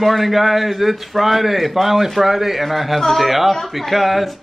Good morning, guys. It's Friday. Finally Friday, and I have the day Oh, off because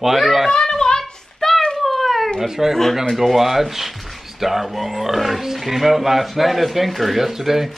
why do We're I? gonna watch Star Wars. That's right. We're gonna go watch Star Wars. Came out last night, I think, or yesterday.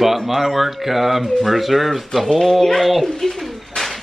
But my work um, reserves the whole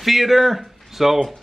theater, so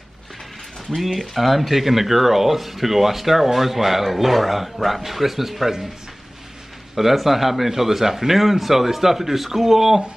we. I'm taking the girls to go watch Star Wars while Laura wraps Christmas presents. But that's not happening until this afternoon, so they still have to do school.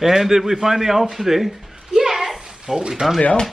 And did we find the elf today? Yes. Oh, we found the elf.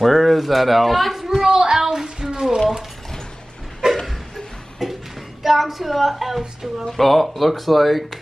Where is that elf? Dogs rule, elves rule. Dogs rule, elves rule. Oh, looks like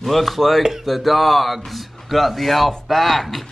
looks like the dogs got the elf back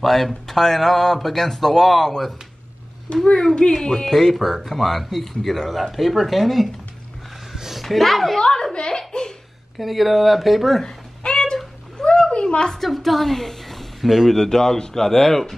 by tying up against the wall with Ruby. with paper. Come on, he can get out of that paper, can he? Can That's a he, lot of it. can he get out of that paper? And Ruby must have done it. Maybe the dogs got out,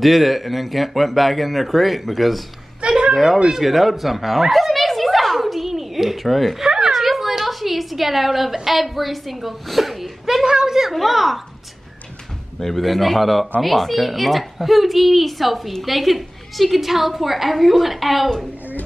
did it, and then can't, went back in their crate because Then how they always get out somehow. Because Macy's a Houdini. That's right. When she was little, she used to get out of every single crate. then how's it locked? Maybe they know how to unlock Macy it. is Unlock- Houdini Sophie. They could, she could teleport everyone out.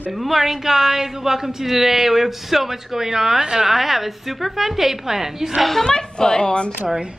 Good morning guys, welcome to today. We have so much going on and I have a super fun day planned. You stepped on my foot. Oh, I'm sorry.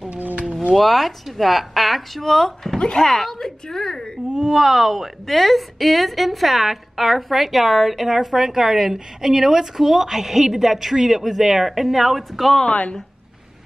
What the actual Look heck? at all the dirt. Whoa, this is in fact our front yard and our front garden. And you know what's cool? I hated that tree that was there and now it's gone.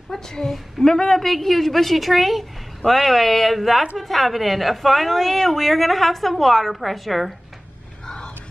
What tree? Remember that big huge bushy tree? Well anyway, that's what's happening. Uh, finally, we are gonna have some water pressure.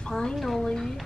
Finally.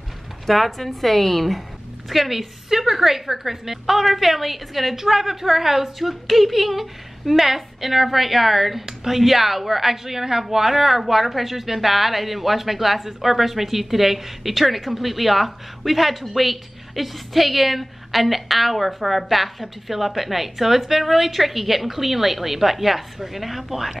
That's insane. It's gonna be super great for Christmas. All of our family is gonna drive up to our house to a gaping mess in our front yard. But yeah, we're actually gonna have water. Our water pressure's been bad. I didn't wash my glasses or brush my teeth today. They turned it completely off. We've had to wait. It's just taken an hour for our bathtub to fill up at night. So it's been really tricky getting clean lately. But yes, we're gonna have water.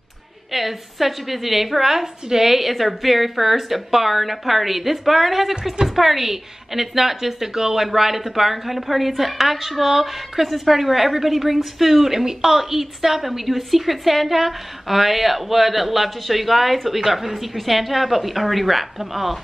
It is such a busy day for us. Today is our very first barn party. This barn has a Christmas party and it's not just a go and ride at the barn kind of party. It's an actual Christmas party where everybody brings food and we all eat stuff and we do a secret Santa. I would love to show you guys what we got for the secret Santa, but we already wrapped them all.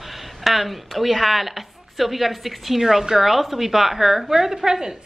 Um, we had, a, Sophie got a 16 year old girl, so we bought her, where are the presents?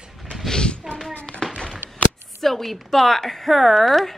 So we bought her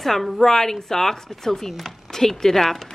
some riding socks, but Sophie taped it up.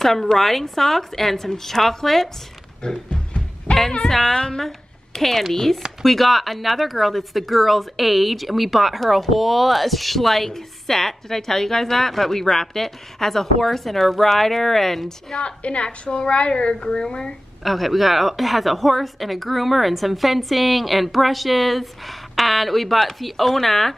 Some riding socks and some chocolate and some candies. We got another girl that's the girl's age and we bought her a whole Schleich set. Did I tell you guys that? But we wrapped it. Has a horse and a rider and Not an actual rider or groomer. Okay, we got, a, it has a horse and a groomer and some fencing and brushes. And we bought Fiona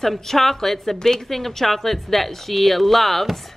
some chocolates, a big thing of chocolates that she loves.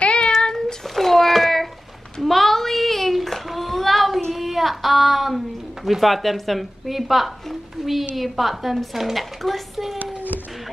And for Molly and Chloe, um, We bought them some, we bought we bought them some necklaces.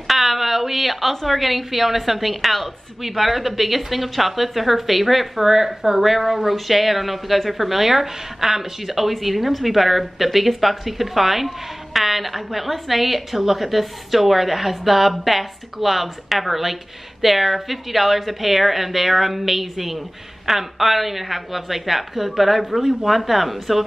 um, uh, we also are getting Fiona something else. We bought her the biggest thing of chocolates. They're her favorite for Ferrero Rocher. I don't know if you guys are familiar. Um, she's always eating them, so we bought her the biggest box we could find. And I went last night to look at this store that has the best gloves ever. Like they're $50 a pair and they are amazing. Um, I don't even have gloves like that because, but I really want them. So if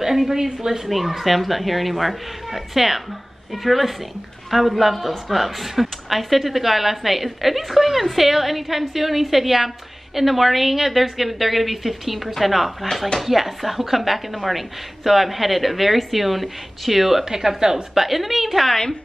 anybody's listening, Sam's not here anymore, but Sam, if you're listening, I would love those gloves. I said to the guy last night, are these going on sale anytime soon? He said, yeah in the morning there's gonna they're gonna be 15% off and I was like yes I'll come back in the morning so I'm headed very soon to pick up those but in the meantime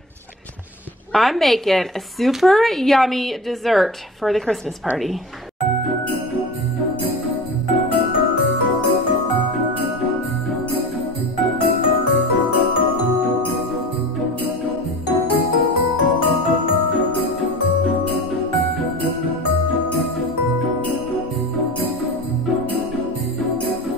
I'm making a super yummy dessert for the Christmas party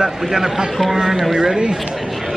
set up. We got our popcorn. Are we ready?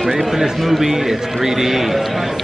Ready for this movie? It's 3D.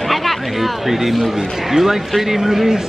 I got I hate 3D movies. You like 3D movies?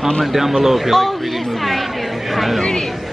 Comment down below if you Oh, like 3D yes, movies. I do.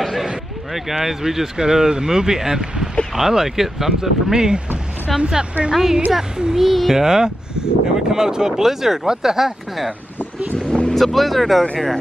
I know. Alright guys, we just got out of the movie and I like it. Thumbs up for me. Thumbs up for me. Thumbs up for me. Yeah? And we come out to a blizzard. What the heck, man? It's a blizzard out here.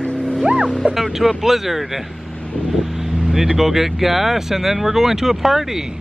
Out to a blizzard. Need to go get gas and then we're going to a party.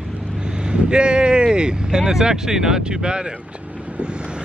Yay! And it's actually not too bad out.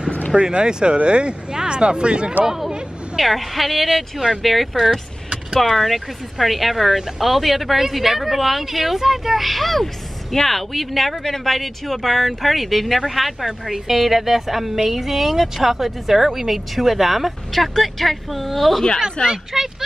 It's pretty nice out, eh? Yeah. It's not freezing cold. We are headed to our very first barn at Christmas party ever. All the other barns we've, ever belonged to. Inside their house. Yeah, we've never been invited to a barn party. They've never had barn parties. Made this amazing chocolate dessert. We made two of them. Chocolate trifle. Yeah, Chocolate so- trifle.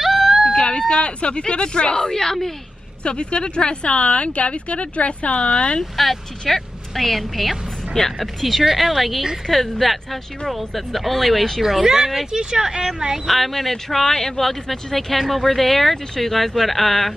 Gabby's got, Sophie's got a It's dress. so yummy. Sophie's got a dress on. Gabby's got a dress on. A t-shirt and pants. Yeah, a t-shirt and leggings because that's how she rolls. That's the only way she rolls. You have Anyway, a t-shirt and leggings. I'm gonna try and vlog as much as I can while we're there to show you guys what uh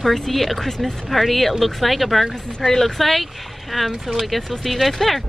horsey a Christmas party looks like, a barn Christmas party looks like. Um, so I guess we'll see you guys there.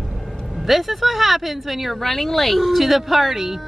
This is what happens when you're running late to the party.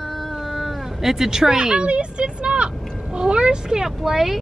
It's a But at least it's not horse can't play.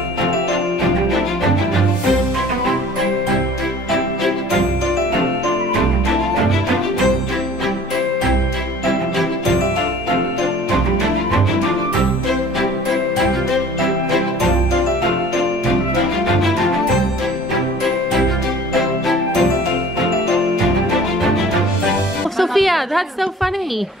That's so funny.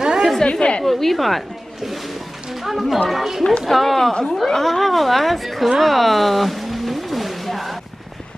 Because that's like what we bought. Oh, oh, that's cool.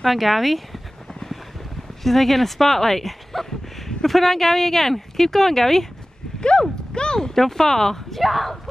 On, Gabby. She's like in a spotlight. We put on Gabby again. Keep going, Gabby. Go, go, Don't fall. jump,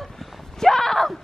jump.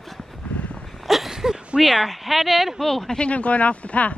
We are headed, oh, I think I'm going off the path.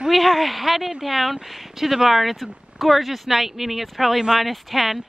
We are headed down to the barn. It's gorgeous night, meaning it's probably minus 10.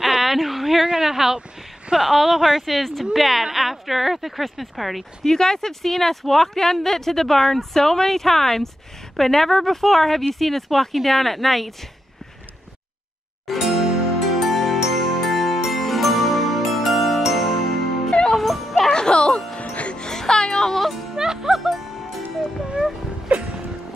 And we're gonna help put all the horses to bed after the Christmas party. You guys have seen us walk down the, to the barn so many times, but never before have you seen us walking down at night. I almost fell. I almost fell.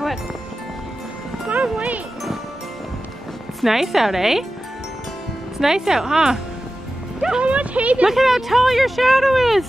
What? Mom, wait. It's nice out, eh? It's nice out, huh? How much hay Look at how tall your shadow is.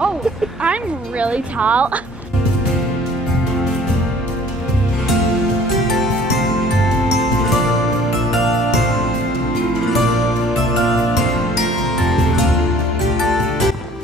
Oh, I'm really tall.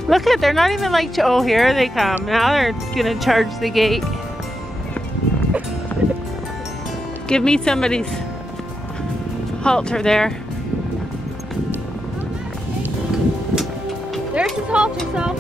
Look at, they're not even like, oh, here they come. Now they're gonna charge the gate. Give me somebody's halter there. There's his halter, so.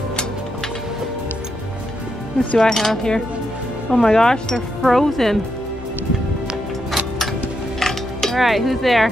What do I have here? Oh my gosh, they're frozen. All right, who's there?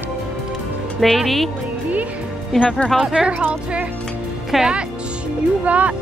Lady, Lady. you have her That's her halter? halter. Okay. That you got.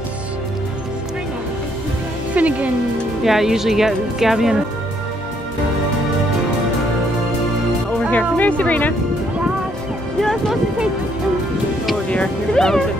Finnegan. Yeah, I usually get Gabby and here. Come here, Sabrina. Gosh. You're supposed to take. Oh dear, you're frozen.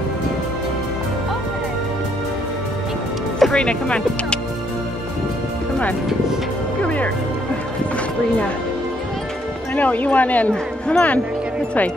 Sabrina, come on. Come on. Come here. Sabrina. I know, you want in. Come on. This way.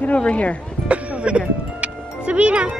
Get over here. Get over here. Sabrina.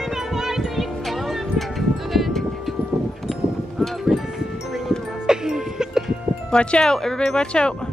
Watch out. Everybody watch out.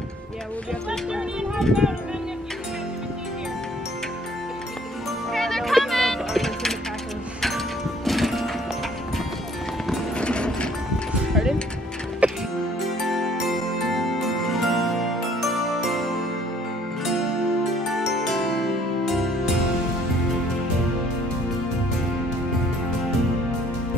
Coming.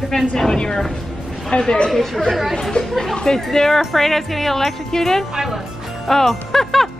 the fence in when you were out there in. They, they were afraid I was gonna get electrocuted? I was. Oh.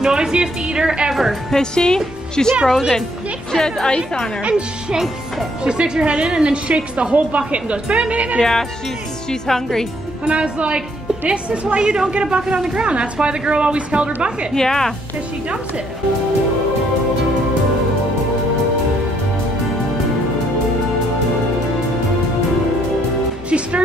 Noisiest eater ever. Is she? She's frozen. She She has ice on her. and shakes it. She sticks her head in and then shakes the whole bucket and goes bam, bam, bam. Yeah, she's she's hungry. And I was like, this is why you don't get a bucket on the ground. That's why the girl always held her bucket. Yeah. Because she dumps it.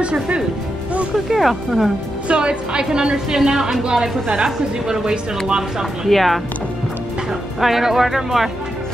Stirs her food. Oh, good girl. So it's I can understand now. I'm glad I put that up because it would have wasted a lot of supplement. yeah. So. I'm gonna order more.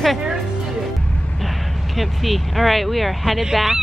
Can't see. All right, we are headed back.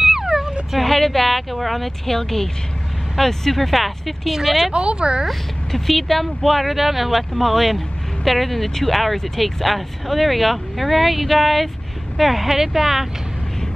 We're headed back and we're on the tailgate. That was super fast. 15 minutes over. to feed them, water them, and let them all in. Better than the two hours it takes us. Oh, there we go. Here we are, you guys. We're headed back.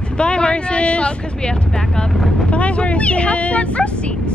So bye, horses. because we have to back up. Bye, horses. We have front row seats.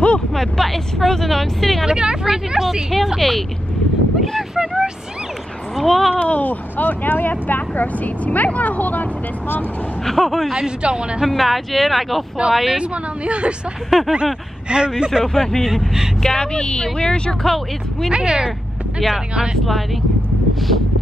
Whew, my butt is frozen though. I'm sitting on Look a freezing cold seats. tailgate. Look at our front row seats. Whoa. Oh, now we have back row seats. You might want to hold on to this, Mom. Oh, I just don't want to. Imagine I go No, there's one on the other side. that would be so funny. Gabby, where's your coat? It's winter. I'm yeah, I'm it. sliding.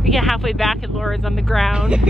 We get halfway back and Laura's on the ground. This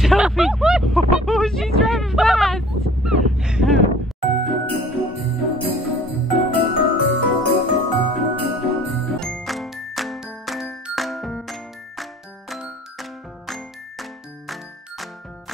Sophie. Oh, she's driving fast.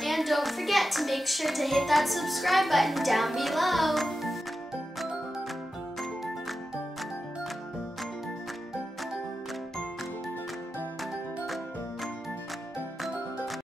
And don't forget to make sure to hit that subscribe button down below.